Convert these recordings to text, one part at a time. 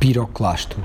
Piroclasto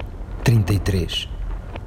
33.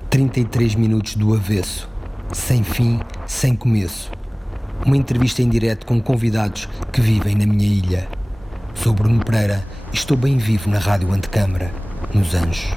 33 minutos do avesso, sem fim, sem começo. Uma entrevista em direto com convidados que vivem na minha ilha. Sou Bruno Pereira e estou bem vivo na Rádio Antecâmara, nos Anjos.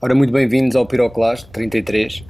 Ora, muito bem-vindos ao Piroclasto 33.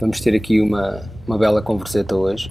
Vamos ter aqui uma, uma bela converseta hoje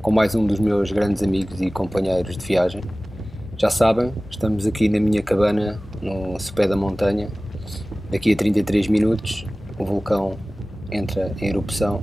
com mais um dos meus grandes amigos e companheiros de viagem. Já sabem, estamos aqui na minha cabana no sopé da montanha. Daqui a 33 minutos o vulcão entra em erupção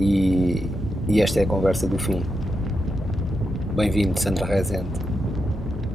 e, e esta é a conversa do fim. Bem-vindo, Sandra Rezende.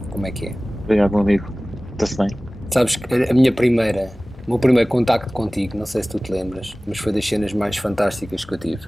Como é que é? Obrigado, meu amigo. Está-se bem? Sabes que a minha primeira, o meu primeiro contacto contigo, não sei se tu te lembras, mas foi das cenas mais fantásticas que eu tive.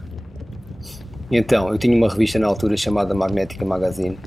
Então, eu tinha uma revista na altura chamada Magnética Magazine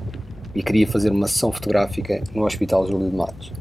e queria fazer uma sessão fotográfica no Hospital Júlio de Matos.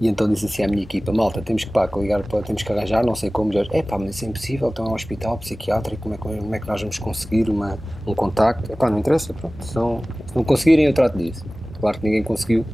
E então disse assim à minha equipa: Malta, temos que, pá, ligar temos que arranjar, não sei como. É pá, mas isso é impossível, estão ao hospital psiquiátrico, como é, como é que nós vamos conseguir uma, um contacto? É pá, não interessa, pronto. Se não, se não conseguirem, eu trato disso. Claro que ninguém conseguiu.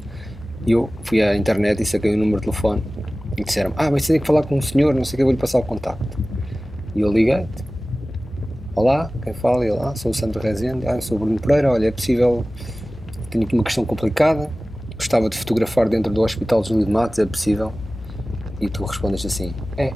E eu fui à internet e saquei o número de telefone e disseram: Ah, mas você tem que falar com um senhor, não sei o que, eu vou-lhe passar o contacto. E eu liguei: Olá, quem fala? E lá, sou o Sandro Rezende, ah, eu sou o Bruno Pereira, olha, é possível tenho aqui uma questão complicada, gostava de fotografar dentro do Hospital Júlio de Matos, é possível? E tu respondes assim, é.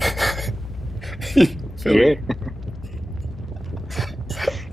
É?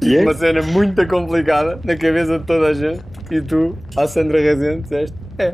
E Uma cena muito complicada na cabeça de toda a gente e tu, à Sandra Rezende, disseste, é.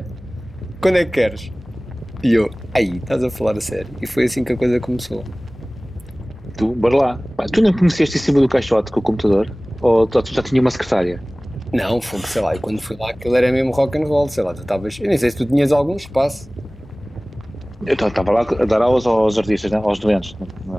Quando é que queres? E eu, aí, estás a falar a sério. E foi assim que a coisa começou. Tu, bora lá. Tu não conheceste em cima do caixote com o computador? Ou tu já tinha uma secretária? Não, foi, sei lá, e quando fui lá aquilo era mesmo rock and roll, sei lá, tu estavas. Eu nem sei se tu tinhas algum espaço. Eu estava lá a dar aulas aos artistas, né? aos doentes.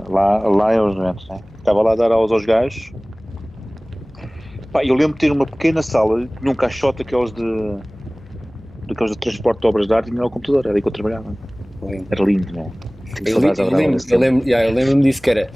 Lá, lá é aos doentes. Né? Estava lá a dar aulas aos gajos. Pá, eu lembro de ter uma pequena sala, num caixote aqueles de. daqueles de transporte de obras de arte e tinha o computador, era aí que eu trabalhava. Lindo. Era lindo, não é? Eu, eu lembro-me eu lembro, yeah, eu lembro disso que era.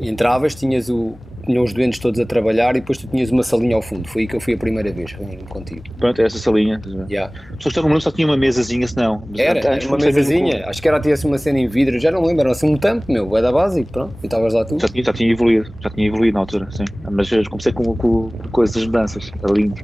Entravas, tinhas o, tinham os doentes todos a trabalhar e depois tu tinhas uma salinha ao fundo. Foi aí que eu fui a primeira vez reunir-me contigo. Pronto, é essa salinha. Yeah. Só que não só tinha uma mesazinha, senão. Era, era uma mesazinha. Acho que era tivesse uma cena em vidro, já não lembro, era assim um tampo, meu, é da básico, pronto. E estavas lá tu. Já tinha, já tinha evoluído, já tinha evoluído na altura, sim. Mas eu comecei com, com, com coisas mudanças, era lindo.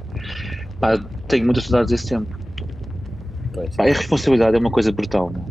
Pá, tenho muitas saudades desse tempo. Pois. Pá, a responsabilidade é uma coisa brutal, não?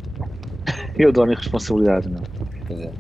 Eu adoro a responsabilidade, não? Pois é.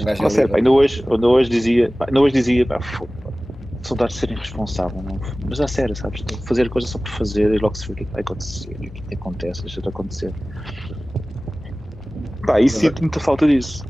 Não sério, pá, ainda, hoje, ainda hoje dizia, pá, ainda hoje dizia, pá, saudades de ser irresponsável, não? mas a sério, sabes? Fazer coisas só por fazer e logo se vê o que é vai acontecer, o que, é que acontece, deixa de acontecer. Pá, e sinto muita falta disso.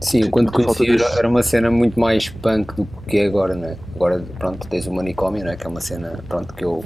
Sim, sinto quando conheci era, era uma cena muito mais punk do que é agora, né? Agora, pronto, tens o Manicômio, né? Que é uma cena, pronto, que eu,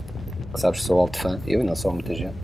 sabes, sou alto fã, eu e não sou muita gente,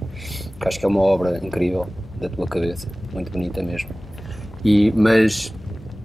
que acho que é uma obra incrível da tua cabeça, muito bonita mesmo. E, mas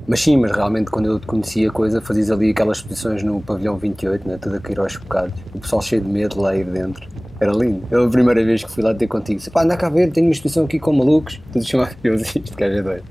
mas sim, mas realmente quando eu te conhecia a coisa, fazias ali aquelas exposições no pavilhão 28, né, tudo a cair aos bocados, o pessoal cheio de medo lá ir dentro. Era lindo. Eu a primeira vez que fui lá ter contigo, disse, pá, anda cá ver, tenho uma exposição aqui com malucos, tudo chamado eu isto quer ver doido.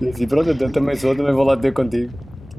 E assim, pronto, eu também sou, também vou lá ter contigo.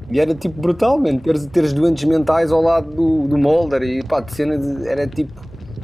E era tipo brutal, man, teres, teres doentes mentais ao lado do, do Molder e pá, de cena de, era tipo.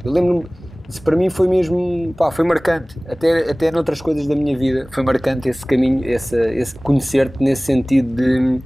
Eu lembro-me isso para mim foi mesmo, pá, foi marcante, até, até noutras coisas da minha vida, foi marcante esse caminho, esse, esse conhecer-te nesse sentido de,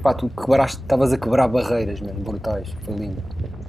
pá, tu quebraste, estavas a quebrar barreiras, mesmo, brutais, foi lindo.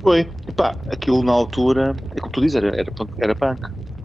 Foi, pá, aquilo na altura, é como tu dizes, era, era, era punk.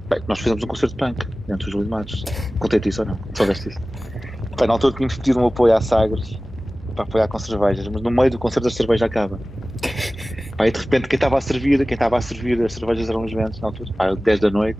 Bem, nós fizemos um concerto de punk dentro dos Matos. Contei-te isso ou não? Soubeste isso? Bem, na altura tínhamos pedido um apoio à Sagres para apoiar com cervejas, mas no meio do concerto a cerveja acaba. Pá, e de repente quem estava a servir, quem estava a servir as cervejas eram os ventos na altura, pá, 10 da noite.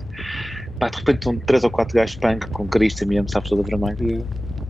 Pá, de repente estão 3 ou 4 gajos punk com carista mesmo, sabes, toda vermelha.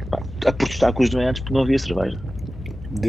Pá, a protestar com os doentes porque não havia cerveja.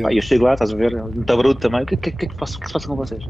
Pá, eu chego lá, estás a ver, muito bruto também. O que, que, que, que, faço, que se passa com vocês?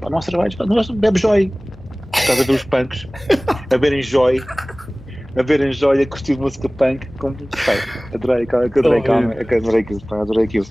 Pá, não há cerveja, pá, nós bebemos joy. Estás a ver os punks a verem joy a verem joia, a curtir música punk. Com... Pai, adorei, adorei, adorei, adorei aquilo, pá, adorei aquilo.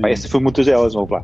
Pá, essa foi muitas delas, vamos lá.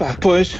Pá, pois,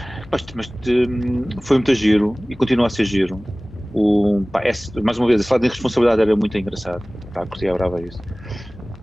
mas hum, foi muito giro e continua a ser giro. O, pá, esse, mais uma vez, falar de irresponsabilidade era muito engraçado. Pá, curti a brava isso.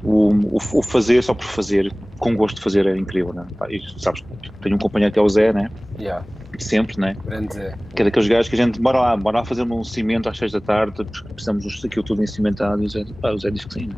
o, o, o, fazer só por fazer, com gosto de fazer é incrível, né? Pá, e, sabes, tenho um companheiro que é o Zé, né? Yeah. Sempre, né? Grande Zé. Que é daqueles gajos que a gente, bora lá, bora lá fazer um cimento às 6 da tarde, porque precisamos daquilo tudo encimentado, e o Zé, pá, o Zé diz que sim, né?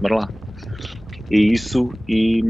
bora lá. E isso, e,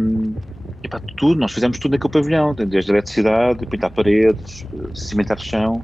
e pá, tudo, nós fizemos tudo naquele pavilhão, desde eletricidade, pintar paredes, cimentar chão.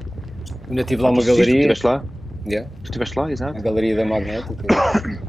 Ainda tive lá uma galeria. Tu estiveste lá? Yeah. Tu estiveste lá, exato. A galeria da Magnética.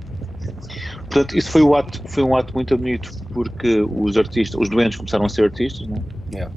Portanto, isso foi, o ato, foi um ato muito bonito, porque os artistas, os doentes começaram a ser artistas, não é? Yeah.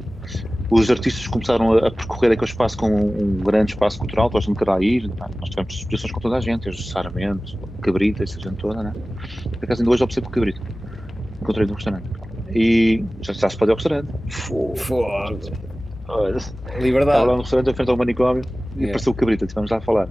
Os artistas começaram a, a, percorrer aquele espaço com um, um grande espaço cultural, toda a gente queria ir, é? nós tivemos exposições com toda a gente, desde Saramento, Cabrita, essa gente toda, né? Por acaso ainda hoje por Cabrita, encontrei no restaurante. E já, se pode ir ao restaurante. Fogo! Liberdade. Estava lá no restaurante, à frente ao manicômio, yeah. e apareceu o Cabrita, estivemos lá a falar.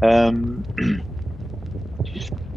Um,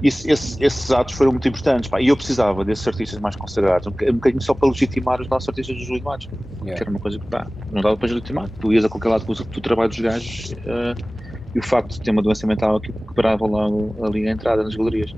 esse, esse, esses atos foram muito importantes pá, e eu precisava desses artistas mais consagrados, um, um bocadinho só para legitimar os nossos artistas dos Matos, yeah. que era uma coisa que pá, não dava para legitimar. Tu ias a qualquer lado com o trabalho dos gajos uh, e o facto de ter uma doença mental que quebrava lá ali a entrada nas galerias.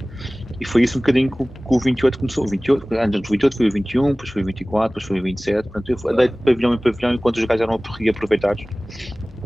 E foi isso um bocadinho que, que o 28 começou. O 28, antes do 28 foi o 21, depois foi o 24, depois foi o 27. Portanto, eu andei de pavilhão em pavilhão enquanto os gajos eram aproveitados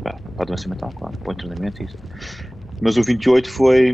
para a doença mental, claro, para o treinamento e isso. Mas o 28 foi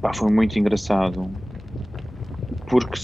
Pá, foi muito engraçado porque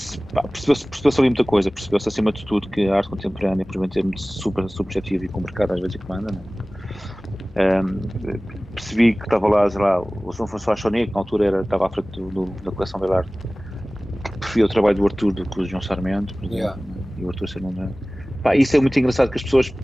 percebeu-se percebeu ali muita coisa, percebeu-se acima de tudo que a arte contemporânea, por é muito super subjetiva e mercado às vezes que manda, né? Um, percebi que estava lá, sei lá, o São François Chonet, que na altura era, estava à frente do, do, da coleção da arte, que preferia o trabalho do Arthur do que o João Sarmento, exemplo, yeah. e o Arthur um Pá, Isso é muito engraçado que as pessoas,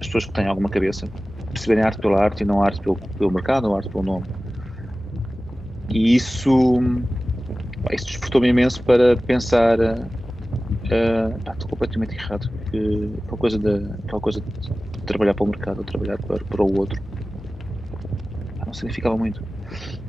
as pessoas que têm alguma cabeça perceberem a arte pela arte e não a arte pelo, pelo mercado ou a arte pelo nome. E isso, isso despertou-me imenso para pensar. Uh, ah, estou completamente errado. Que aquela coisa, de, aquela coisa de trabalhar para o mercado ou trabalhar para, para o outro ah, não significava muito.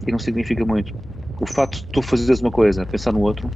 E não significa muito. O facto de tu fazeres uma coisa, pensar no outro,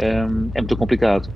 um, é muito complicado.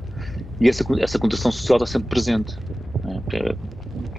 E essa, essa contração social está sempre presente. É, é,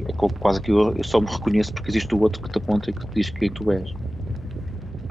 é quase que eu, eu, só me reconheço porque existe o outro que te aponta e que te diz quem tu és.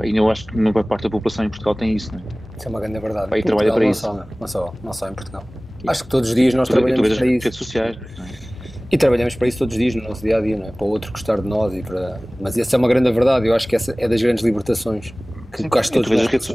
E eu acho que uma boa parte da população em Portugal tem isso, não é? Isso é uma grande verdade. Pá, e trabalha para não isso. Só, não, só, não só em Portugal. Acho que todos os dias nós tu, trabalhamos tu para isso. redes sociais. É? E trabalhamos para isso todos os dias no nosso dia a dia, não é? Para o outro gostar de nós e para. Mas essa é uma grande verdade. Eu acho que essa é das grandes libertações. Que acho todos as redes,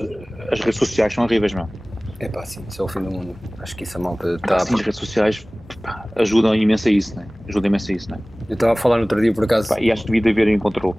as redes sociais são horríveis, não é pá, sim, isso é o fim do mundo. Acho que isso a malta está. Sim, as redes sociais pá, ajudam imenso a isso, né? Ajudam imenso a isso, né? Eu estava a falar no outro dia por acaso. Pá, e acho que devia haver em controle.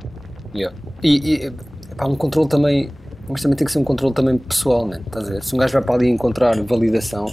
Yeah. E, e pá, um controle também mas também tem que ser um controle também pessoal, né? Estás a ver? Se um gajo vai para ali encontrar validação,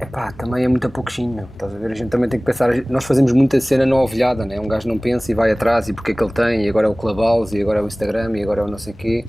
é pá, também é muito a pouquinho, meu. Estás a ver? A gente também tem que pensar, nós fazemos muita cena na ovelhada, né? Um gajo não pensa e vai atrás e porque é que ele tem, e agora é o Clubhouse, e agora é o Instagram, e agora é o não sei quê.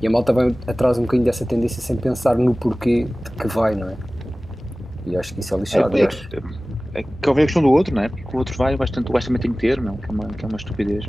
E a malta vai atrás um bocadinho dessa tendência sem pensar no porquê de que vai, não é? E acho que isso é lixado. É, é, é, que houve a questão do outro, não é? Porque o outro vai, o gajo também tem que ter, não? Que é uma, que é uma estupidez.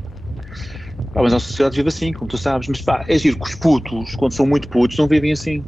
Pá, mas a sociedade vive assim, como tu sabes. Mas pá, é giro que os putos, quando são muito putos, não vivem assim.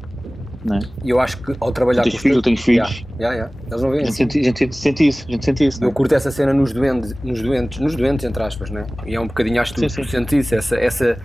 Não é? E eu acho que ao trabalhar com. Tens filhos, eu tenho filhos. Yeah, yeah, yeah. Eles não a gente. Sente, a gente sente isso, a gente sente isso. Eu é? curto essa cena nos doentes, nos doentes, nos doentes, entre aspas, né? E é um bocadinho, acho que tu, tu sentes isso, essa, essa,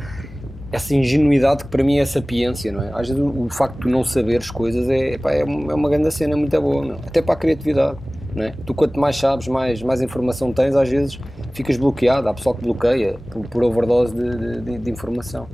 essa ingenuidade que para mim é sapiência, não é? Às vezes o, o facto de tu não saberes coisas é, pá, é, uma, é uma grande cena muito boa, não? até para a criatividade. É? Tu quanto mais sabes, mais, mais informação tens, às vezes ficas bloqueado, há pessoal que bloqueia por, por overdose de, de, de, informação.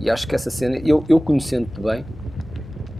E acho que essa cena, eu, eu conhecendo-te bem,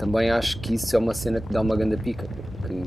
também acho que isso é uma cena que dá uma grande pica. Que,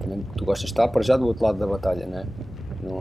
também tu gostas de estar para já do outro lado da batalha, não é?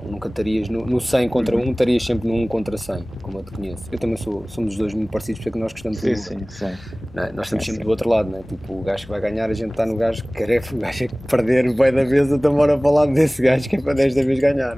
nunca estarias no, no 100 contra 1, estarias sempre no 1 contra 100, como eu te conheço. Eu também sou, somos os dois muito parecidos porque nós gostamos sim, sim, sim. É? Nós estamos sempre do outro lado, né? tipo o gajo que vai ganhar, a gente está no gajo que quer, o gajo é que perder vai da vez, então bora falar desse gajo que é para 10 da vez ganhar.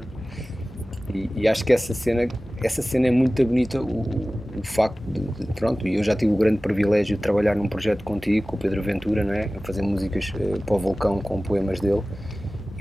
E, e, acho que essa cena, essa cena é muito bonita, o, o facto de, de, pronto, e eu já tive o grande privilégio de trabalhar num projeto contigo, com o Pedro Ventura, não é? a fazer músicas uh, para o Vulcão com poemas dele,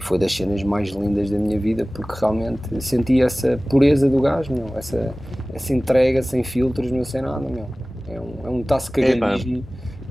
foi das cenas mais lindas da minha vida porque realmente senti essa pureza do gajo, meu, essa, essa entrega sem filtros, meu, sem nada, meu. É um, é um taço caganismo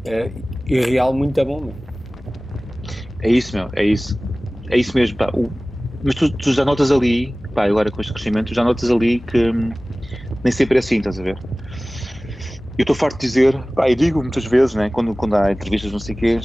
é, irreal muito bom, meu. É isso, meu, é isso. É isso mesmo, pá. O, mas tu, tu, já notas ali, pá, agora com este crescimento, já notas ali que hum, nem sempre é assim, estás a ver? eu estou farto de dizer, pá, e digo muitas vezes, né, quando, quando há entrevistas, não sei o quê,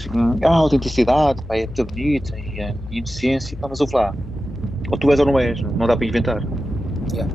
ah, autenticidade, pá, é muito bonita e, a inocência, pá, mas ouve lá, ou tu és ou não és, não dá para inventar. Yeah.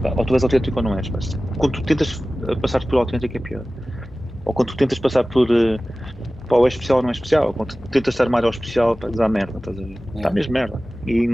Pá, ou tu és autêntico ou não és. Pá. Quando tu tentas passar por autêntico é pior. Ou quando tu tentas passar por uh, pá, ou é especial ou não é especial, ou quando tu tentas estar mais ao especial, pá, dá merda, estás a ver? Yeah. Dá mesmo merda. E,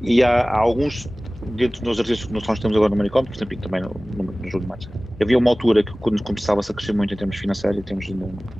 e há, há alguns dentro dos artistas que nós estamos agora no manicômio, por exemplo, também no, no, no Júlio Matos, havia uma altura que quando começava-se a crescer muito em termos financeiros, em termos de,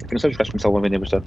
financeiros, os gajos começavam a vender bastante.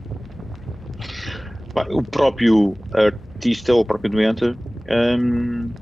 O próprio artista ou o próprio doente um,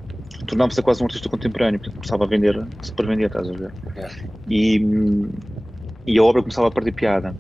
tornava-se quase um artista contemporâneo, portanto começava a vender, se para vender, estás a ver? É. E, e a obra começava a perder piada.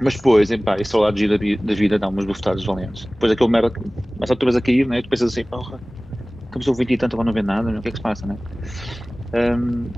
Mas depois, pá, esse lado da, da vida dá umas bufetadas valentes. Depois aquele merda começa outra vez a cair, né? tu pensas assim, porra, estamos a ouvir e tanto, agora não vê nada, né? o que é que se passa, né? Um,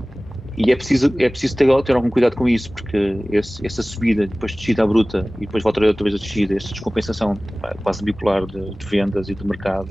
e é preciso, é preciso ter, ter algum cuidado com isso, porque esse, essa subida, depois descida à bruta e depois volta outra vez a descida, essa descompensação quase bipolar de, de, vendas e de mercado,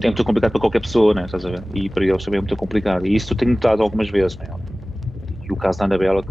é muito complicado para qualquer pessoa, né? Estás a ver? E para eles também é muito complicado. E isso eu tenho notado algumas vezes, né? E o caso da Anabela,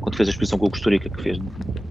quando fez a exposição com o Costurica, que fez,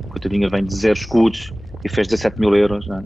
coitadinha, vem de zero escudos e fez 17 mil euros, né?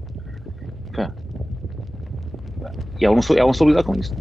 E ela não, soube, ela não soube lidar com isso.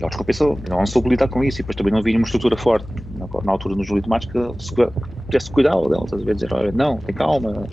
Ela descompensou, ela não soube lidar com isso. E depois também não havia uma estrutura forte na, na altura no Júlio de Matos que tivesse cuidado dela, estás a ver? Dizer, olha, não, tem calma.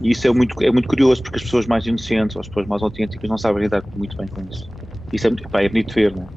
E isso é muito, é muito curioso porque as pessoas mais inocentes, ou as pessoas mais autênticas, não sabem lidar muito bem com isso. Isso é, pá, é bonito ver, né?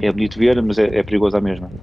É bonito ver, mas é, é perigoso à mesma.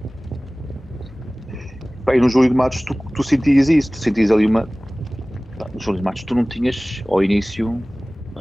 Pá, e no Júlio de Matos tu, tu sentias isso, tu sentias ali uma. Pá, no Júlio de Matos tu não tinhas, ao início,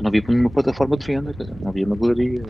não havia nenhuma plataforma de venda, dizer, não havia uma galeria,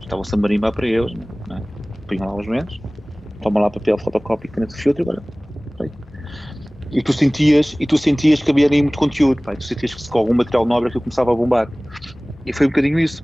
estava-se a marimbar para eles, não punham lá os momentos, toma lá papel, fotocópio, caneta de filtro e agora. E tu sentias, e tu sentias que havia ali muito conteúdo, tu sentias que com algum material nobre que começava a bombar. E foi um bocadinho isso.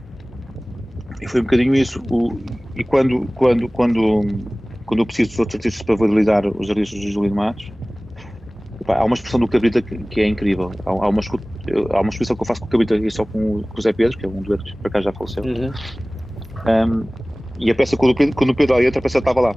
E foi um bocadinho isso. O, e quando, quando, quando, quando eu preciso dos outros artistas para validar os artistas de Júlio Matos, há uma expressão do Cabrita que, que é incrível. Há, há, uma, há uma expressão que eu faço com o Cabrita e só com, com o Zé Pedro, que é um dueto que para cá já faleceu. Uhum. Um, e a peça, quando o Pedro, quando o Pedro entra, a peça estava lá.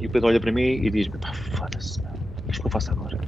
E o Pedro olha para mim e diz-me: pá, foda-se, o que é que eu faço agora?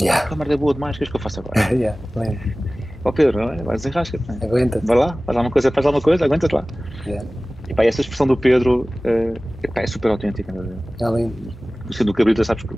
Yeah. A câmara é boa demais, o que é que eu faço agora? yeah, Ó oh, Pedro, vai desenrasca. Aguenta. Vai lá, faz alguma coisa, faz alguma coisa, aguenta-te lá. Yeah. E pá, essa expressão do Pedro uh, epá, é super autêntica. É lindo. Sendo o Cabrita, sabes que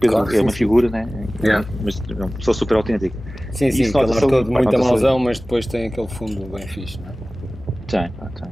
Pedro claro, é uma sim, figura, né? Yeah. mas é uma pessoa super autêntica. Sim, sim, aquele marcou de muita mauzão, mas depois tem aquele fundo bem fixe, não é? Tem, pá, tem.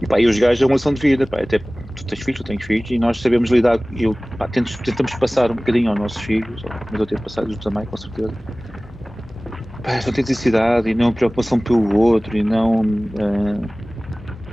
E pá, e os gajos é uma lição de vida, pá, até tu tens filhos, tu tens filhos, e nós sabemos lidar, eu, pá, tentamos, tentamos passar um bocadinho aos nossos filhos, mas eu tenho passado também, com certeza. Pá, esta autenticidade e não preocupação pelo outro e não. Uh,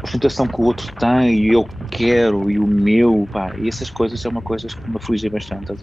ostentação que o outro tem e eu quero e o meu, pá, e essas coisas é uma coisa que me aflige bastante,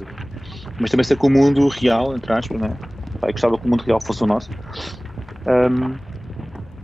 mas também sei que o mundo real, entre aspas, né? pá, eu gostava que o mundo real fosse o nosso, um,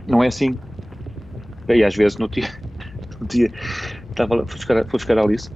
não é assim. E às vezes no dia, no dia estava, fui, buscar, fui buscar a Alice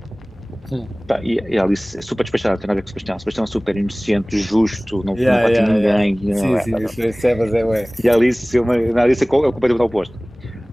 Pá, e, e, a Alice é super despachada, tem nada a ver com o Sebastião. O Sebastião é super inocente, justo, não, yeah, não bate yeah, ninguém. Yeah. Sim, sim, isso, isso é, mas é, ué. E a Alice, uma, a Alice é, é completamente oposto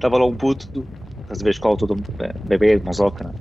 estava lá um puto, estás a ver a escola toda, bebê, monzoca, né?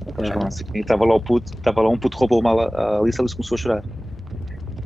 Assim, e estava lá o puto, estava lá um puto roubou uma a Alice, a Alice começou a chorar.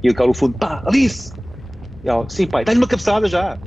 E eu cá no fundo, pá, Alice! E ela, sim pai, dá-lhe uma cabeçada já!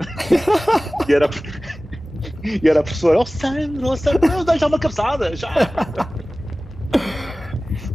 e era e era a professora, oh Sandro, oh Sandro, dá já uma cabeçada, já!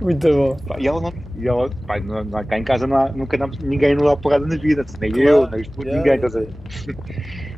Muito bom. E ela não, e ela, pá, não, não, cá em casa não há, nunca ninguém não dá porrada na vida, nem claro. eu, nem yeah. ninguém, estás a ver?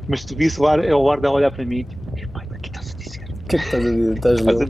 Mas se tu visse o ar, é o ar dela olhar para mim, tipo, pai, o que estás a dizer? O que é que estás a dizer? Estás louco?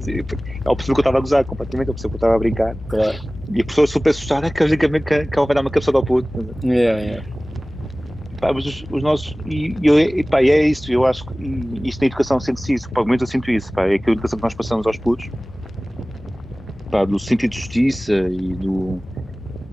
Ela percebeu que eu estava a gozar completamente, ela percebeu que eu estava a brincar. Claro. E a pessoa super assustada, que, que, que, que ela vai dar uma cabeçada ao puto. Yeah, yeah. Pá, mas os, os, nossos. E, e, e, pá, e é isso, eu acho que isto na educação sente-se isso, pelo menos eu sinto isso, pá, é aquela educação que nós passamos aos putos, pá, do sentido de justiça e do.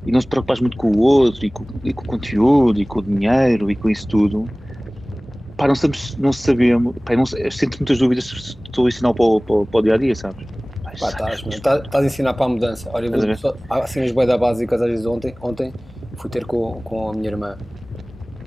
E não se preocupares muito com o outro, e com, e com o conteúdo, e com o dinheiro, e com isso tudo pá, não, sabemos, não sabemos, pá, não, sinto muitas dúvidas se estou a ensinar para o, para, para o dia a dia, sabes? Pá, estás, estás, estás a ensinar para a mudança. Olha, eu só, há cenas bem da básicas, às vezes ontem, ontem fui ter com, com a minha irmã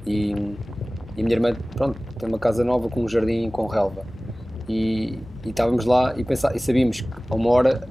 e, e a minha irmã, pronto, tem uma casa nova com um jardim com relva. E, e estávamos lá e, pensar, e sabíamos que a uma hora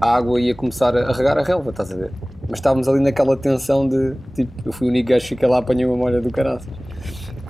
a água ia começar a regar a relva, estás a ver? Mas estávamos ali naquela tensão de tipo, eu fui o único gajo que fica lá, apanhei uma molha do caraças.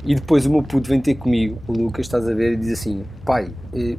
E depois o meu puto vem ter comigo, o Lucas, estás a ver, e diz assim: pai, eh,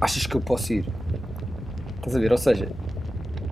achas que eu posso ir? Estás a ver? Ou seja,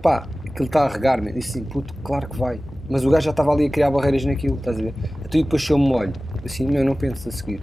pá, aquilo está a regar-me. Disse assim: puto, claro que vai. Mas o gajo já estava ali a criar barreiras naquilo, estás a ver? Então e depois se eu me molho, assim, meu, não penso a seguir.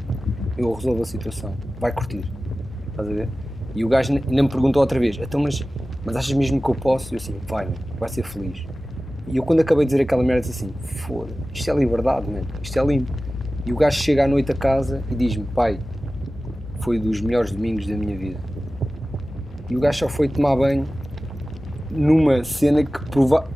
Eu resolvo a situação, vai curtir, estás a ver? E o gajo ainda me perguntou outra vez: então, mas, mas achas mesmo que eu posso? Eu assim: vai, vai ser feliz. E eu, quando acabei de dizer aquela merda, disse assim: foda, isto é liberdade, mano, isto é lindo. E o gajo chega à noite a casa e diz-me: pai, foi dos melhores domingos da minha vida. E o gajo só foi tomar banho numa cena que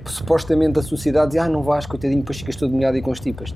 supostamente a sociedade diz: ah, não vais, coitadinho, depois ficas todo molhado e constipas.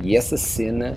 E essa cena,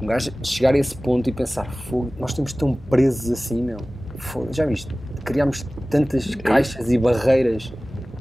um gajo chegar a esse ponto e pensar: fogo, nós estamos tão presos assim, meu. Fogo, já viste? Criámos tantas caixas e barreiras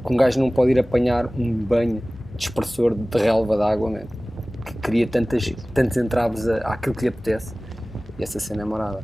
que um gajo não pode ir apanhar um banho dispersor de relva de água, meu que cria tantas, tantos entraves àquilo que lhe apetece. E essa cena é morada.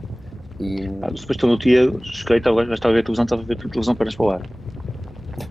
E... Ah, depois estou no dia, skate, agora estava a ver a televisão, estava a ver a televisão pernas para o ar.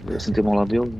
Eu sentei-me ao lado dele.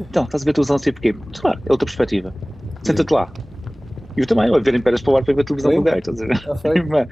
Então, estás a ver a televisão assim porquê? Lá, é outra perspectiva. Senta-te lá. E eu também, a ver em pernas para o ar para ver a televisão com o gajo, estás a ver? mas,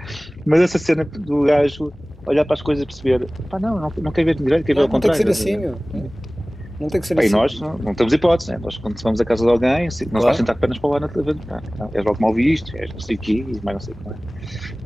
mas essa cena do gajo olhar para as coisas e perceber, pá, não, não, não quer ver direito, quer ver ao contrário. Tem que ser assim, meu. Não tem que ser Bem, assim. nós não, não temos hipótese, né? nós quando vamos à casa de alguém, assim, não claro. sentar pernas para o ar na televisão, pá, és logo mal visto, és não sei o quê, e mais não sei o que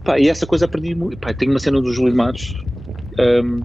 pá, E essa coisa aprendi muito. Pá, tenho uma cena dos Júlio Matos. Um,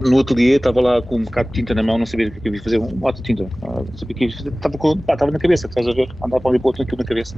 no dia estava lá com um bocado de tinta na mão, não sabia o que eu ia fazer, um moto de tinta, não sabia o que ia fazer, estava, com, pá, estava na cabeça, estás a ver? Andava para ali para o outro aquilo na cabeça.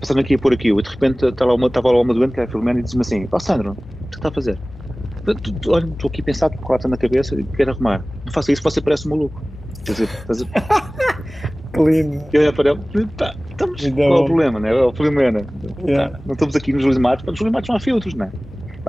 Passando aqui a pôr aquilo, e de repente estava lá uma, estava lá uma doente, que era a Filomena, e disse-me assim: Ó Sandro, o que está a fazer? Olha, estou aqui pensado com a na cabeça e quero arrumar. Não faça isso, você parece um maluco. Quer dizer, estás a... Lindo. Eu olhar para ele, tá, estamos, qual é o problema, né? É o problema, né? Yeah. Tá, não estamos aqui nos Júlio Matos, nos Júlio Matos não há filtros, né?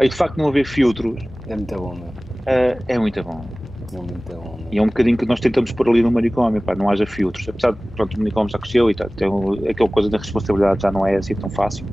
E de facto não haver filtros. É muito bom, né? Uh, é muito bom. É muito bom. E é um bocadinho que nós tentamos pôr ali no manicômio, pá, não haja filtros. Apesar de, pronto, o manicômio já cresceu e tá, tem aquela coisa da responsabilidade já não é assim tão fácil.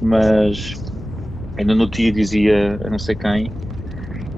Mas ainda no dia dizia, a não sei quem,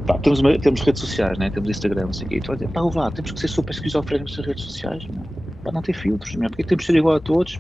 Pá, temos, uma, temos redes sociais, né? temos Instagram, não sei o quê. Então, pá, lá, temos que ser super esquizofrénicos nas redes sociais, não, pá, não tem filtros, não. porque temos que ser igual a todos,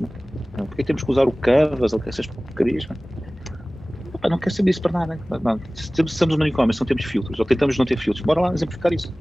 não, porque temos que usar o Canvas ou essas porcarias. Não, pá, não quero saber isso para nada. Não, se estamos no manicômio, se não temos filtros, ou tentamos não ter filtros, bora lá exemplificar isso.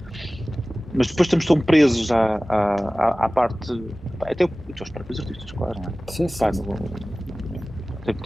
Mas depois estamos tão presos à, à, à, parte. Pá, até os próprios artistas, claro, não é? Sim, sim. Pá,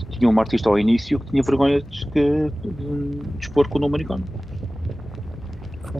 tinha uma artista ao início que tinha vergonha de, de, de expor com o nome manicômio.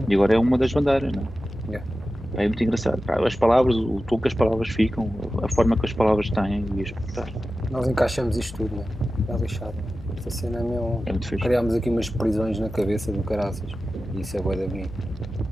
E agora é uma das bandeiras, não é? Yeah. É muito engraçado. As palavras, o tom que as palavras ficam, a forma que as palavras têm e expressar. Nós encaixamos isto tudo, não é? Está lixado. Esta cena é meu. É muito fixe. Criámos aqui umas prisões na cabeça do caraças. E isso é boa da bonito.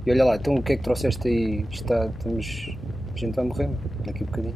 E olha lá, então o que é que trouxeste aí? Está, estamos. A gente vai morrer, daqui a bocadinho.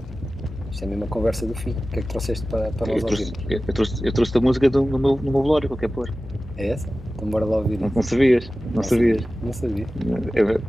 Isto é a mesma conversa do fim. O que é que trouxeste para, para nós ouvirmos? Eu, eu, trouxe, eu trouxe a música do, no, meu, no meu velório, qualquer pôr. É essa? Então bora lá ouvir. Não, não sabias? Não, não sabias? Não sabia. Eu,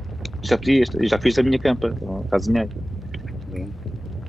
já pedias, já fiz a minha campa, casinhei.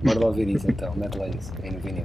Bora lá ouvir isso então, mete lá isso, aí no vinil.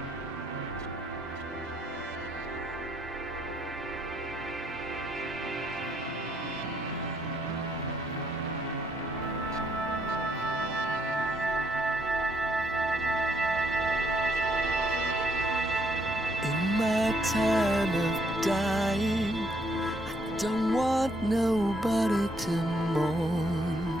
Time of dying. I don't want nobody to mourn.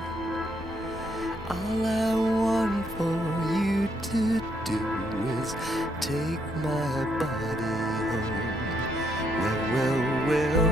All I want for you to do is take my body home. Well, well, well,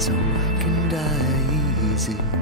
so I can die easy.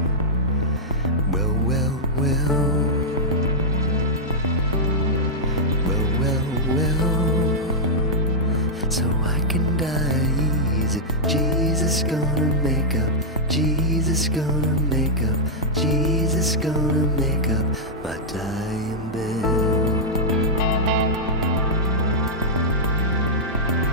gonna make up, Jesus gonna make up, Jesus gonna make up my dying bed.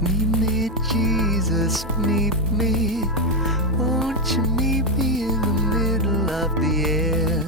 meet me, Jesus, meet me. Won't you meet me in the middle of the air?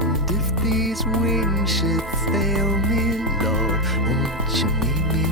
And if these wings should fail me, Lord, won't you meet me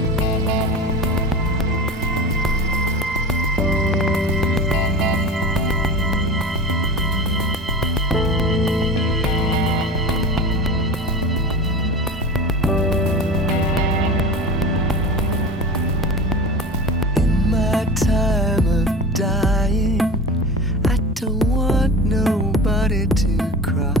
nobody to cry.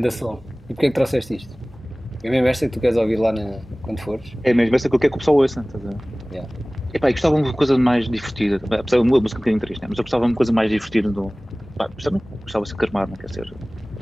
Ganda som. E porquê é que trouxeste isto? É mesmo esta que tu queres ouvir lá na... quando fores? É mesmo essa que eu quero que o pessoal ouça. Estás a ver? Yeah. Epá, eu gostava de uma coisa mais divertida. Apesar de uma música um bocadinho triste, né? mas eu gostava de uma coisa mais divertida. Do... Pá, também gostava de ser carmado, não quer ser,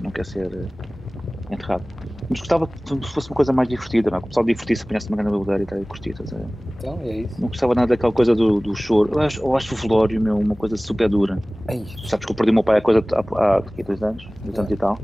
não quer ser eh, enterrado. Mas gostava que fosse uma coisa mais divertida, não? é? que o pessoal divertisse, apanhasse uma grande bebedeira e tal, e a ver? Então, é isso. Não gostava nada daquela coisa do, do choro. Eu acho, eu acho o velório, meu, uma coisa super dura. Ei, Tu sabes que eu perdi o meu pai há, coisa, há, há aqui, dois anos, dois anos e tal.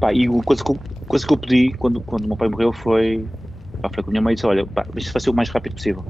Pá, e a coisa que, eu- coisa que eu pedi quando, quando o meu pai morreu foi. Pá, falei com a minha mãe e disse: Olha, pá, isto vai ser o mais rápido possível.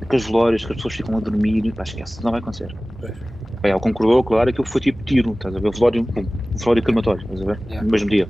Aqueles velórios que as pessoas ficam a dormir, pá, esquece, não vai acontecer. Pois. Pá, ela concordou, claro, aquilo foi tipo tiro, estás a ver? Velório, pum, velório crematório, estás a ver? Yeah. No mesmo dia.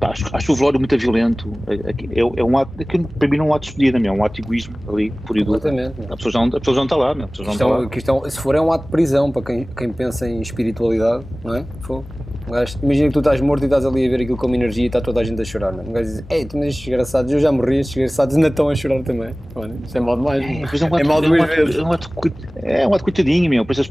Pá, acho, acho o velório muito violento. É, é, é um ato, aquilo para mim não é um ato de despedida, meu, é um ato de egoísmo ali, por e duro. A pessoa já não, a pessoa já não está lá, meu, a pessoa já não está é lá. que é um- se for é um ato de prisão para quem, quem pensa em espiritualidade, não é? Fogo. Um gajo- imagina que tu estás morto e estás ali a ver aquilo como energia e está toda a gente a chorar, não é? Um gajo diz, ei, tu mas desgraçados, eu já morri, estes desgraçados ainda estão a chorar também. Olha, isso é mal demais. meu. Pois é, um É mal é um ato- vezes. é um ato coi- É um ato coitadinho, meu. As, as-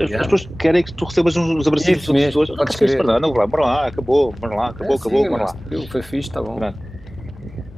as Yeah. pessoas querem que tu recebas uns, abracinhos de outras pessoas. Ah, queres lá, não, bora lá, acabou, bora lá, acabou, É, acabou, sim, bora mas lá. Foi fixe, está bom.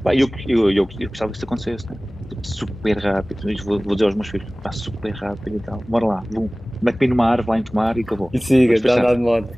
Pá, eu, eu, eu, eu gostava que isso acontecesse, né? Tipo, super rápido. Vou, vou dizer aos meus filhos, pá, super rápido e tal. Bora lá, bum. Mete-me numa árvore lá em tomar e acabou. E siga, fechar. andar de moto.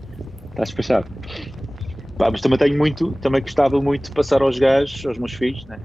Está despachado. Pá, mas também tenho muito, também gostava muito de passar aos gajos, aos meus filhos, né?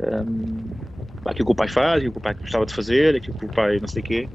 Um, aquilo que o pai faz, aquilo que o pai gostava de fazer, aquilo que o pai não sei o quê.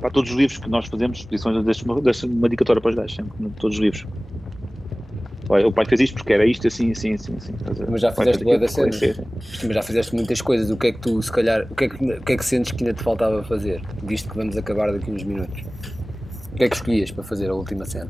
Pá, todos os livros que nós fazemos, expedições, deixo uma, uma dicatória para os gajos, sempre, todos os livros. Olha, o pai fez isto porque era isto, assim, assim, assim, assim. Mas já fizeste aquilo das cenas. Mas já fizeste muitas coisas, o que é que tu, se calhar, o que é que, o que, é que sentes que ainda te faltava fazer? Visto que vamos acabar daqui uns minutos. O que é que escolhias para fazer a última cena?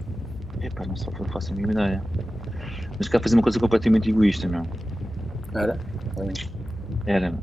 Epá, não só faço a mínima ideia. Mas quero fazer uma coisa completamente egoísta, meu. Era? Era, meu.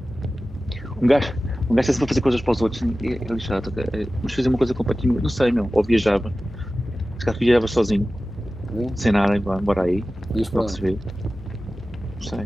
Um gajo, Um gajo sempre a fazer coisas para os outros. É, é lixado. É, mas fazer uma coisa completamente. Não sei, meu. Ou viajava. Se calhar viajava sozinho. Sim. Sem nada, embora embora aí. Isto Para não. ver. Não sei.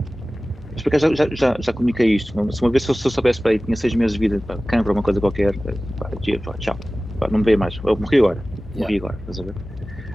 Mas por acaso já, já, já, já comuniquei isto. Se uma vez se eu, se eu soubesse para aí, tinha seis meses de vida, pá, cancro, uma coisa qualquer, pá, tchau. Pá, não me veio mais. Eu morri agora. Morri agora, estás a ver?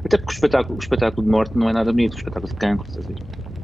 Até porque o espetáculo, o espetáculo de morte não é nada bonito, o espetáculo de cancro, a ver?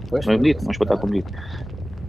Pois, Não é bonito, não é um espetáculo bonito.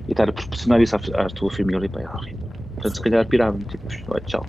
E estar a proporcionar isso à, à tua família, pá, é horrível. Portanto, se calhar pirava-me, tipo, olha, tchau.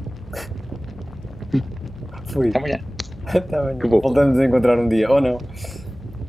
Fui. Até amanhã. Tá bem. Que bom. Voltamos a encontrar um dia, ou não?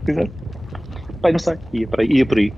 Exato. Pai, não sei. Ia por aí. Ia por aí.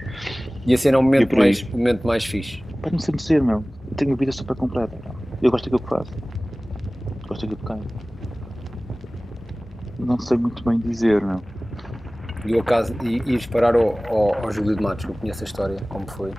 Ia ser um momento mais, um momento mais fixe. Pai, não sei me ser, meu. Eu tenho uma vida super completa. meu. Eu gosto daquilo que faço. Gosto daquilo que tenho. Não sei muito bem dizer, meu. E o acaso, e ires parar ao, ao, ao Júlio de Matos, que eu conheço a história, como foi.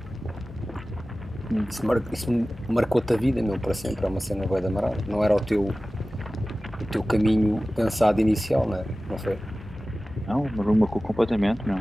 Hum. Isso, mar, isso marcou-te a vida, meu, para sempre. É uma cena bué da marada. Não era o teu, o teu caminho pensado inicial, não é? Não foi? Não, marcou completamente, meu.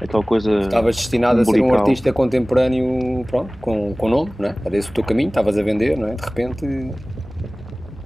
Aquela coisa. Estavas destinado a ser um umbilical. artista contemporâneo, pronto, com, com nome, não é? Era esse o teu caminho, estavas a vender, não é? De repente,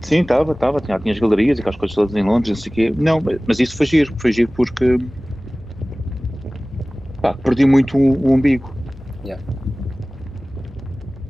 Sim, estava, estava. Tinha, tinha as galerias e aquelas coisas todas em Londres, não sei o quê. Não, mas isso foi giro. Foi giro porque. Pá, perdi muito o, o umbigo. Yeah.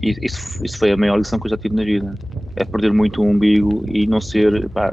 E isso, isso foi a maior lição que eu já tive na vida. É perder muito o umbigo e não ser. Pá,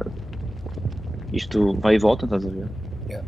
isto vai e volta, estás a ver? Yeah.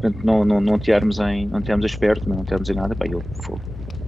Portanto, não, não, não tearmos em. Não tearmos esperto, não tearmos em nada. Pá, eu, fô,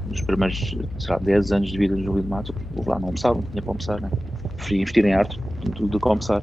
nos primeiros, sei lá, 10 anos de vida no Júlio de Matos, eu lá não almoçava, não tinha para almoçar, né? Preferia investir em arte do, do que almoçar.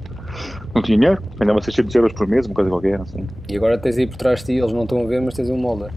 Não tinha dinheiro, ganhava 600 euros por mês, uma coisa qualquer, assim. e agora tens aí por trás de ti, eles não estão a ver, mas tens um molder.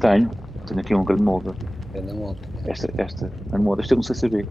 Tenho, tenho aqui um grande molder. É da molder. Esta, esta, a molder, este eu não sei saber.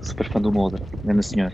Super fã do molder, grande senhor.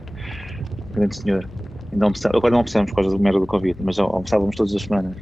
Grande senhor. Ainda almoçava, agora não almoçamos por causa da merda do Covid, mas al- almoçávamos todas as semanas.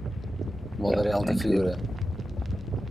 Molder é alta que ver. figura.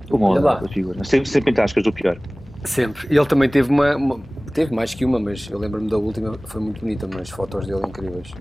O molder lá. da figura. Sempre, sempre em tascas do pior. Sempre. E ele também teve uma, uma- Teve mais que uma, mas eu lembro-me da última, foi muito bonita, mas fotos dele incríveis.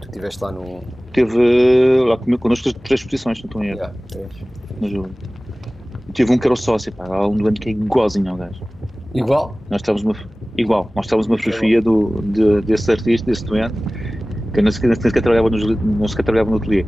Tu estiveste lá no. Teve lá comigo connosco três exposições, não estou em erro, no Júlio. Tive um que era o sócio, pá, há um doente que é igualzinho ao gajo. Igual? Nós estávamos uma, igual, nós estávamos uma fotografia do, de, desse artista, desse doente, que nem sequer, trabalhava no, não sequer trabalhava no ateliê.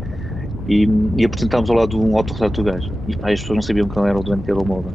E, e apresentámos ao lado de um autorretrato do gajo. E pá, as pessoas não sabiam que ele era o doente, que era o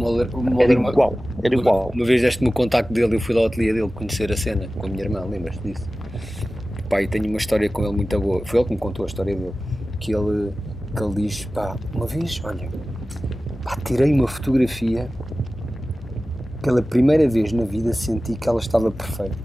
O Molder, o Era uma- igual, era igual. Uma vez deste-me o contacto dele, eu fui lá ao ateliê dele conhecer a cena com a minha irmã, lembras-te disso? Pá, e tenho uma história com ele muito boa. Foi ele que me contou a história dele. Que ele, que ele diz, pá, uma vez, olha, pá, tirei uma fotografia. Pela primeira vez na vida senti que ela estava perfeita.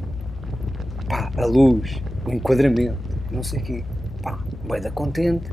Pá, a luz, o enquadramento, não sei o quê. Pá, bem da contente.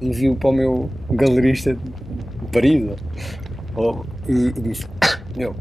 Envio para o meu galerista de Paris. Ó. E, e disse, meu,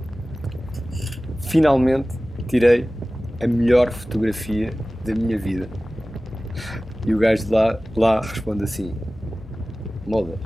finalmente tirei a melhor fotografia da minha vida. E o gajo de lá, lá responde assim: Molder,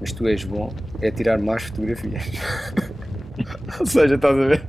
mas tu és bom é tirar mais fotografias. Ou seja, estás a ver?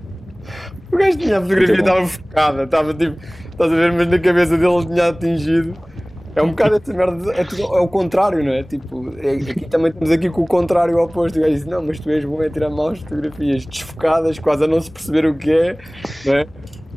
O gajo tinha a fotografia, estava focada, estava tipo, estás a ver, mas na cabeça dele ele tinha atingido. É um bocado essa merda, é, tudo- é o contrário, não é? Tipo, é- aqui também estamos aqui com o contrário oposto. O gajo disse: Não, mas tu és bom é tirar maus fotografias desfocadas, quase a não se perceber o que é, não é?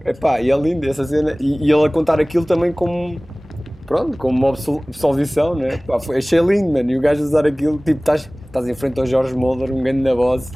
Epá, e é lindo essa cena. E, e ele a contar aquilo também como. Pronto, como uma absol- absolvição, né? Pá, foi, achei lindo, mano. E o gajo usar aquilo, tipo, estás, estás em frente ao Jorge Mulder, um grande na voz,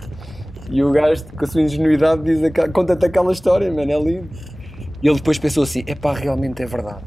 e o gajo, com a sua ingenuidade, diz conta-te aquela história, mano, é lindo. E ele depois pensou assim: epá, realmente é verdade.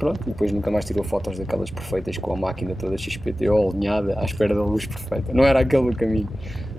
Pronto, e depois nunca mais tirou fotos daquelas perfeitas com a máquina toda XPTO alinhada à espera da luz perfeita. Não era aquele o caminho.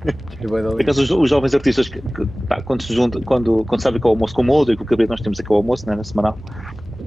Acaso, os, os jovens artistas, que, que, pá, quando se juntam, quando, quando sabem que é o almoço com o Molder e com o Cabrito, nós temos aqui o almoço, né, na semanal,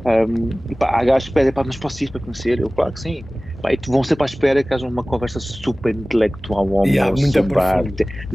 um, e pá, há gajos que pedem, pá, mas posso ir para conhecer? Eu, claro que sim. Pá, e vão ser para a espera que haja uma conversa super intelectual ao almoço, Yeah, muito.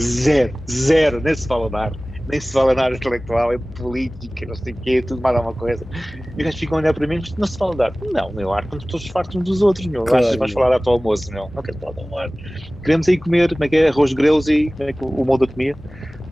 Zero, zero, nem se fala na arte. Nem se fala na área intelectual, é política, não sei o quê, tudo mais alguma coisa. E os gajos ficam a olhar para mim, mas não se fala de arte. Não, meu, arte, estamos todos fartos uns dos outros, meu. Claro. Achas vais falar arte ao almoço, meu? Não quero falar de arte. Queremos aí comer, como é que é, arroz greus e como é que o molde comia?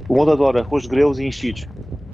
O molde adora arroz greus e enchidos.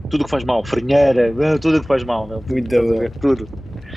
Tudo o que faz mal, farinheira, ah, tudo o que faz mal, meu. Muito ver? Tudo.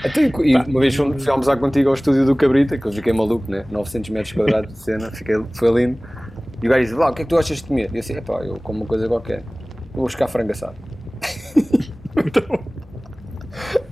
Até, e uma vez fomos, almoçar contigo ao estúdio do Cabrita, que eu fiquei maluco, né? 900 metros quadrados de cena, fiquei, foi lindo. E o gajo disse: Lá, o que é que tu achas de comer? E eu disse: Epá, eu como uma coisa qualquer, eu vou buscar frango assado.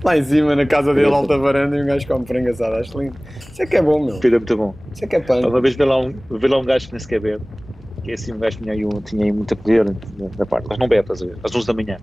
Lá em cima, na casa dele, alta varanda, e um gajo come frango assado. Acho lindo. Isso é que é bom, meu. Pedro é muito bom. Isso é que é pano. Uma vez vi lá um, vi lá um gajo que nem sequer bebe. Que é assim, um gajo tinha aí, um, tinha aí muita poder da parte, mas não bebe, estás a ver? Às 11 da manhã.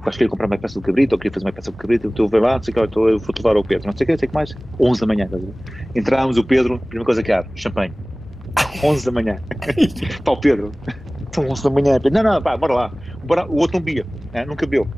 O gajo queria comprar uma peça de cabrito, ou queria fazer uma peça de cabrito, eu estou a ver lá, não sei o que, eu estou- eu vou levar ao Pedro, não sei o que, sei o que mais. 11 da manhã, estás a ver? Entramos, o Pedro, primeira coisa que abre, champanhe. 11 da manhã. Pá, o Pedro, 11 da manhã. Não, não, pá, bora lá. O outro não bebia, né? nunca bebeu.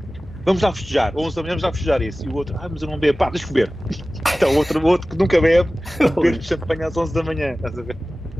Vamos lá festejar, 11 da manhã vamos lá festejar esse. E o outro, ah, mas eu não bebo, pá, deixa eu beber. Então, o outro, o outro que nunca bebe, beber champanhe às 11 da manhã, estás a ver?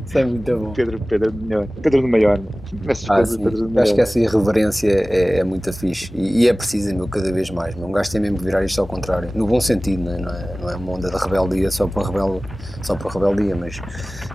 Isso é muito bom. Pedro, Pedro do melhor. Pedro do maior. meu. Essas Ah, coisas. Pedro do maior. Acho que essa irreverência é, é muito fixe e, e é precisa meu, cada vez mais. Meu. Um gajo tem mesmo que virar isto ao contrário, no bom sentido, né? não, é, não é uma onda de rebeldia só para, rebel, só para rebeldia, mas,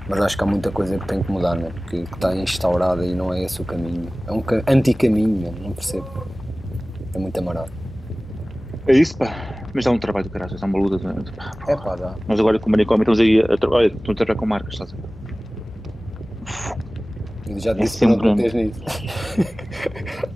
mas acho que há muita coisa que tem que mudar, né? que, que está instaurada e não é esse o caminho. É um ca- anti-caminho, meu, não percebo. É muito amarado. É isso, pá. Mas dá um trabalho do caralho, dá uma luta. pá. É pá, dá. Nós agora com o Manicômio estamos aí a, tra- olha, estamos a trabalhar com marcas, estás a ver? Eu já É disse que não metes nisso.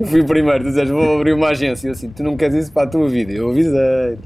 eu fui o primeiro, tu dizes, vou abrir uma agência. Eu assim, tu não queres isso para a tua vida. Eu avisei.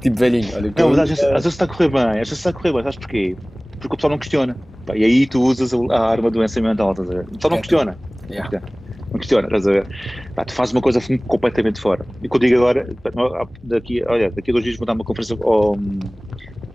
Tipo velhinho, olha. que Não, eu- mas às vezes, às vezes está a correr bem, às vezes está a correr bem, sabes porquê? Porque o pessoal não questiona. Pá, e aí tu usas a arma do doença mental, estás a ver? O pessoal não É. questiona. Yeah. Não questiona, estás a ver? Pá, tu fazes uma coisa completamente fora. E quando digo agora, pá, não, daqui, olha, daqui a dois dias vou dar uma conferência ao,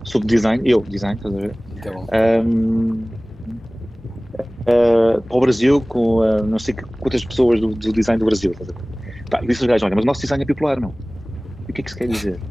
sobre design, eu, design, estás a ver? Muito bom. Ah, para o Brasil com ah, não sei quantas pessoas do, do design do Brasil. estás? Pá, e disse aos gajos, olha, mas o nosso design é bipolar, não. E o que é que isso quer dizer?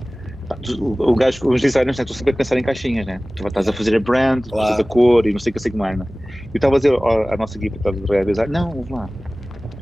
Pá, tu- o, o gajo, os designers, né, tu sempre a pensar em caixinhas, né? Tu estás a fazer a brand, Claro. fazes a cor e não sei o que, sei que mais, né? E eu estava a dizer à nossa equipa estava a real design, não, vamos lá.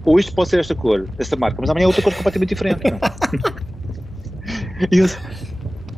Ou isto pode ser esta cor, esta marca, mas amanhã é outra cor completamente diferente. não. e eu,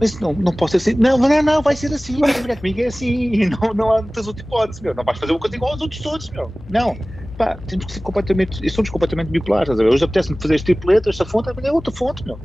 mas não, não posso ser assim. Não, não, não, vai ser assim. Mulher comigo é assim. Não, não há muitas outras hipóteses, meu. Não vais fazer uma coisa igual aos outros todos, meu. Não. Pá, temos que ser completamente. Somos completamente bipolares, estás a ver? Hoje apetece-me fazer este tipo de letra, esta fonte, amanhã é outra fonte, meu.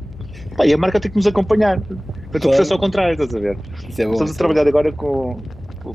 Pá, e a marca tem que nos acompanhar. Tu Claro. processo ao contrário, estás a ver? Isso é bom. Estamos a é trabalhar agora com.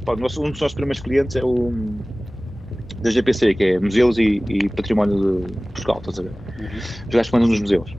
pá, o nosso- um dos nossos primeiros clientes é o. da GPC, que é Museus e, e Património de Portugal, estás a ver? Uhum. Os gajos que mandam nos museus.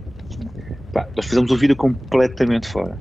Pá, nós fizemos um vídeo completamente fora.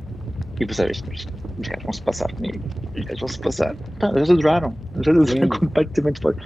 E pensei, isto- isto- os gajos vão se passar comigo. Os gajos vão se passar. Pá, eles adoraram. Eles adoraram completamente fora.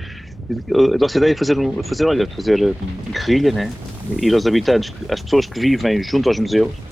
A nossa ideia é fazer, fazer olha, fazer hum, guerrilha, né? Ir aos habitantes, às pessoas que vivem junto aos museus,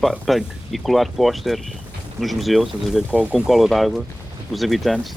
pá, punk, e colar pósteres nos museus, estás a ver, com, com cola d'água, os habitantes,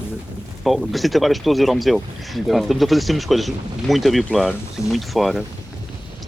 para facilitar várias pessoas ir ao museu. Então, estamos a fazer assim umas coisas muito a bipolar, assim, muito fora,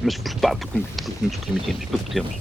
mas pá, porque, porque nos permitimos, porque podemos.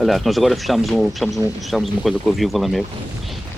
Aliás, nós agora fechamos, um, fechamos, um, fechamos uma coisa com a Viúva Lamego,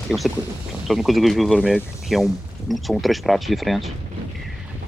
é uma, coisa- pronto, uma coisa com a Viúva Lamego, que é um, são três pratos diferentes,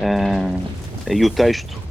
Ah, e o texto,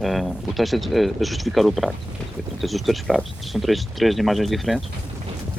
ah, o texto a, a justificar o prato. Portanto, tens os três pratos, são três, três imagens diferentes.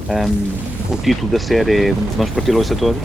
Ah, o título da série é Vamos partir a louça toda.